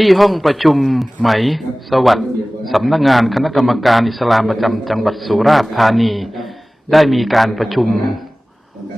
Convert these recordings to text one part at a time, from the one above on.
ที่ห้องประชุมไหมสวัสดิ์สำนักงานคณะกรรมการอิสลามประจำจังหวัดสุราษฎร์ธานี ได้มีการประชุม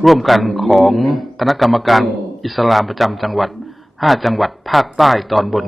ร่วมกันของคณะกรรมการอิสลามประจำจังหวัด 5 จังหวัดภาคใต้ตอนบน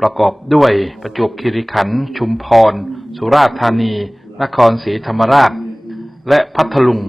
ประกอบด้วยประจวบคีรีขันธ์ชุมพร สุราษฎร์ธานี นครศรีธรรมราช และพัทลุง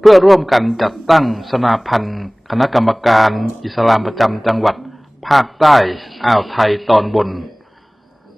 เพื่อร่วมกันจัดตั้งสนาพันธ์ คณะกรรมการอิสลามประจำจังหวัด ภาคใต้อ่าวไทยตอนบน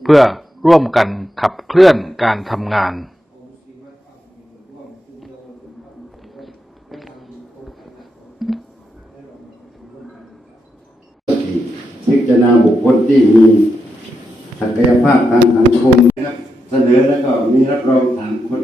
เพื่อร่วมกันขับเคลื่อนการทำงาน พิจารณาบุคคลที่มีศักยภาพทางสังคมนะครับเสนอแล้วก็มีรับรองสามคน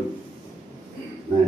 นะ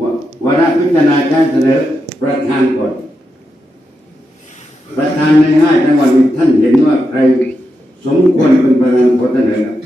วาวาระพิจารณาการเสนอประธานก่อนานในห้าจังหวัดนี้ท่านเห็นว่าใครสมควรเป็นประธานคนเสนอครับ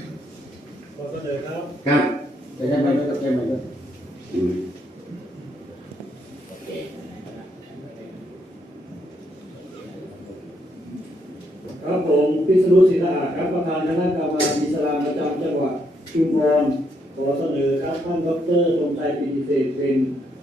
ขอเสนอครับ ครับจะใช้ไม้ด้วยกับใช้ไม้ด้วยอืมครับผมพิษณุศิลาอาจครับประธานคณะกรรมการอิสลามประจำจังหวัดชุมพรขอเสนอครับท่านดรตรงใจปิติเศษเป็น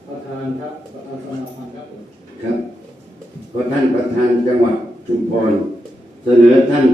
ประธานครับประธานสมาพันธ์ครับผมครับก็ท่านประธานจังหวัด ชุมพร เสนอท่าน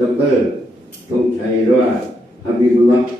ดรธงชัยหรือว่าอภิบุลล์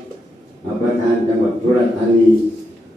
ประธานจังหวัดสุราษฎร์ธานี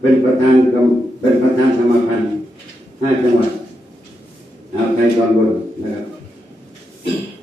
เป็นประธานกรรมเป็นประธานสมาพันธ์ห้าจังหวัดอ่าวไทยตอนบนนะครับ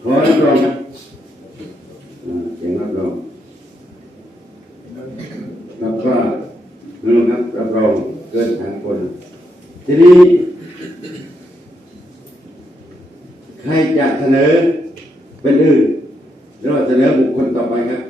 ขอรับรองครับเสียงรับรองครับก็นั่นครับรับรองเกินทางคนทีนี้ ใคร จะเสนอเป็นอื่นหรือว่าเสนอบุคคลต่อไปครับ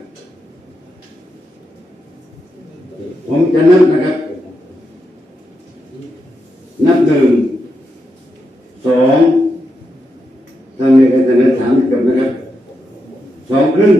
ผมจะนับนะครับ นับหนึ่งสองถ้ามีใครเสนอสามจบนะครับสองครึ่ง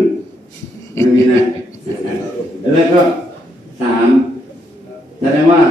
ไม่มีนะ แล้วก็สามแสดงว่า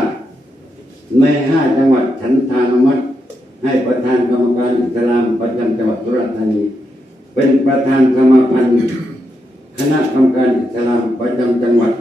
ในห้าจังหวัดฉันทานมัติให้ประธานกรรมการอิสลามประจำ เป็นประธานสมาพันธ์คณะกรรมการอิสลามประจำจังหวัด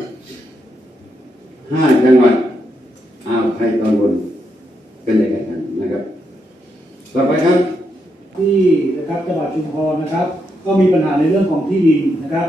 ห้าจังหวัดอ่าวไทยตอนบนเป็นเอกฉันท์นะครับ ต่อไปครับ ที่นะครับจังหวัดชุมพรนะครับ ก็มีปัญหาในเรื่องของที่ดินนะครับ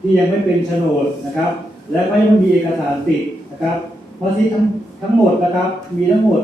ที่ยังไม่เป็นโฉนดนะครับ และก็ยังไม่มีเอกสารติดนะครับมัสยิดทั้งทั้งหมดนะครับมีทั้งหมด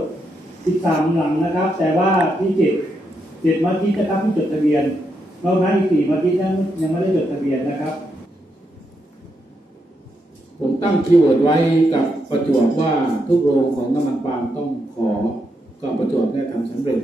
13 หลังนะครับ แต่ว่าที่เจ็ดเจ็ดมัสยิดนะครับที่จดทะเบียน นอกนั้นอีกสี่มัสยิดนั้นยังไม่ได้จดทะเบียนนะครับ ผมตั้งคีย์เวิร์ดไว้กับประจวบว่าทุกโรงของน้ำมันปาล์มต้องขอก็ประจวบเนี่ยทำสำเร็จ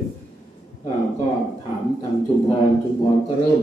อ่าก็ถามทางชุมพรชุมพรก็เริ่ม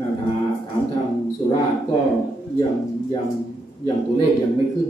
นาทาถามทางสุราษฎร์ก็ยังยังยังตัวเลขยังไม่ขึ้น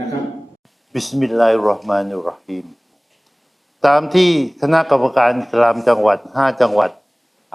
นะครับบิสมิลลาฮิรเราะห์มานิรเราะฮีมตามที่คณะกรรมการอิสลามจังหวัดห้าจังหวัด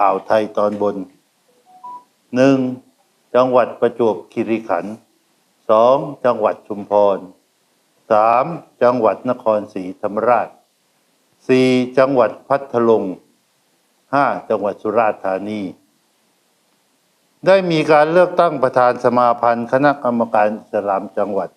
อ่าวไทยตอนบนหนึ่งจังหวัดประจวบคีรีขันธ์สองจังหวัดชุมพรสามจังหวัดนครศรีธรรมราชสี่จังหวัดพัทลุงห้าจังหวัดสุราษฎร์ธานี ได้มีการเลือกตั้งประธานสมาพันธ์คณะกรรมการอิสลามจังหวัด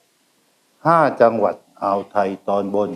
ห้าจังหวัดอ่าวไทยตอนบน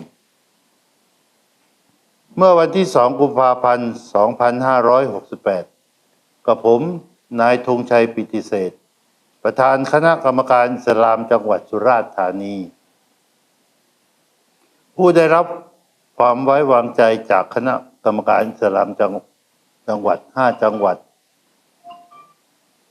เมื่อวันที่2กุมภาพันธ์2568 กับผมนายธงชัยปิติเศษ ประธานคณะกรรมการสลามจังหวัดสุราษฎร์ธานี ผู้ได้รับความไว้วางใจจากคณะกรรมการสลามจังจังหวัด 5 จังหวัด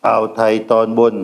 อ่าวไทยตอนบน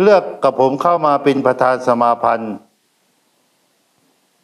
เลือกกับผมเข้ามาเป็นประธานสมาพันธ์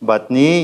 บัดนี้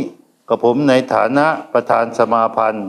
กับผมในฐานะประธานสมาพันธ์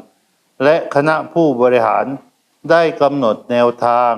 และคณะผู้บริหารได้กำหนดแนวทาง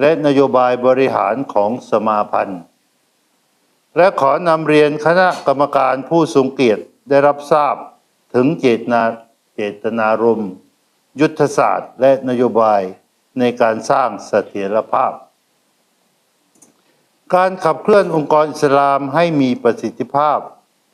และนโยบายบริหารของสมาพันธ์ และขอนำเรียนคณะกรรมการผู้ทรงเกียรติได้รับทราบถึงเจตนาเจตนารมณ์ ยุทธศาสตร์ และนโยบายในการสร้างเสถียรภาพ การขับเคลื่อนองค์กรอิสลามให้มีประสิทธิภาพ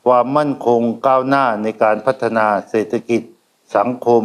ความมั่นคงก้าวหน้าในการพัฒนาเศรษฐกิจ สังคม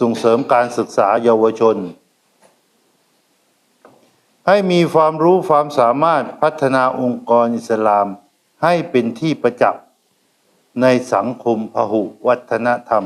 ส่งเสริมการศึกษาเยาวชน ให้มีความรู้ความสามารถพัฒนาองค์กรอิสลาม ให้เป็นที่ประจักษ์ในสังคมพหุวัฒนธรรม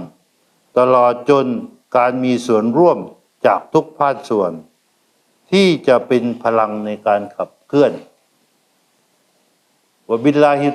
ตลอดจนการมีส่วนร่วมจากทุกภาคส่วน ที่จะเป็นพลังในการขับเคลื่อน วะบิลลาฮิ